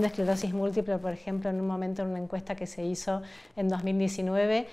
de esclerosis múltiple, por ejemplo, en un momento en una encuesta que se hizo en 2019,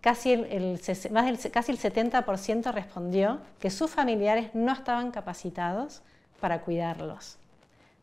casi el, más del, casi el 70% respondió que sus familiares no estaban capacitados para cuidarlos.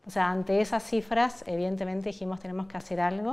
O sea, ante esas cifras, evidentemente dijimos tenemos que hacer algo.